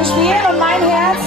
bisschen spielen und mein Herz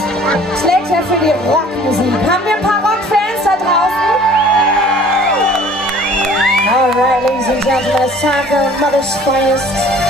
schlägt ja für die Rockmusik. Haben wir ein paar Rockfans da draußen? Alright, ladies and gentlemen, it's time for Mother's Finest.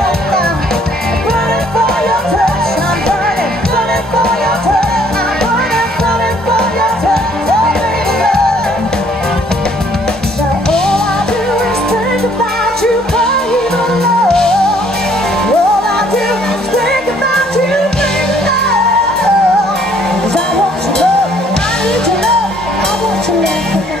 Thank you.